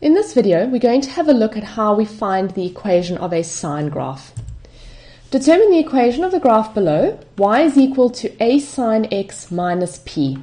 In this video, we're going to have a look at how we find the equation of a sine graph. Determine the equation of the graph below, y is equal to a sine x minus p.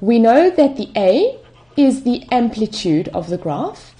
We know that the a is the amplitude of the graph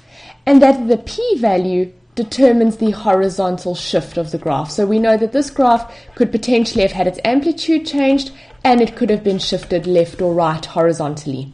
and that the p value determines the horizontal shift of the graph. So we know that this graph could potentially have had its amplitude changed and it could have been shifted left or right horizontally.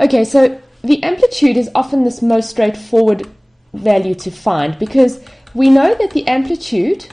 Okay, so the amplitude is often this most straightforward value to find because we know that the amplitude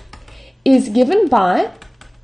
is given by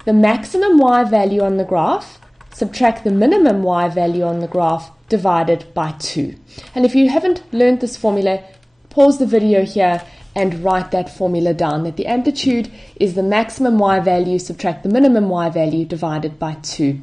the maximum y value on the graph, subtract the minimum y value on the graph divided by 2. And if you haven't learned this formula, pause the video here and write that formula down that the amplitude is the maximum y value subtract the minimum y value divided by 2.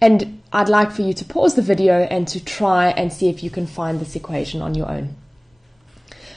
And I'd like for you to pause the video and to try and see if you can find this equation on your own.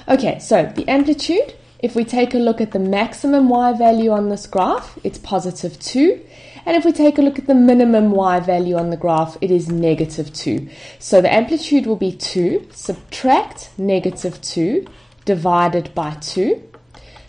Okay, so the amplitude, if we take a look at the maximum y value on this graph, it's positive 2. And if we take a look at the minimum y value on the graph, it is negative 2. So the amplitude will be 2, subtract negative 2, divided by 2.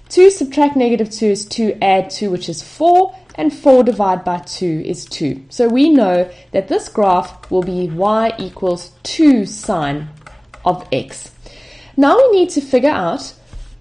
2 subtract negative 2 is 2, add 2, which is 4 and 4 divided by 2 is 2. So we know that this graph will be y equals 2 sine of x. Now we need to figure out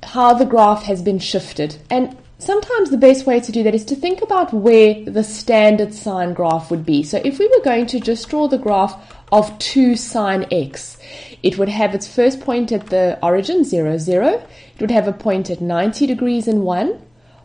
how the graph has been shifted. And sometimes the best way to do that is to think about where the standard sine graph would be. So if we were going to just draw the graph of 2 sine x, it would have its first point at the origin, 0, 0. It would have a point at 90 degrees and 1,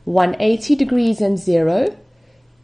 180 degrees and 0,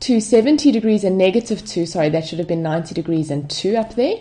270 degrees and negative 2, sorry, that should have been 90 degrees and 2 up there,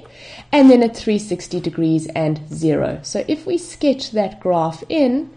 and then at 360 degrees and 0. So if we sketch that graph in,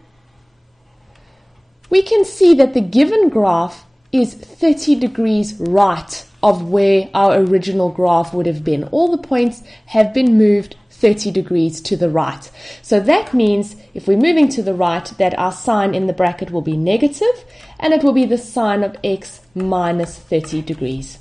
we can see that the given graph is 30 degrees right of where our original graph would have been. All the points have been moved 30 degrees to the right. So that means if we're moving to the right that our sign in the bracket will be negative and it will be the sine of x minus 30 degrees.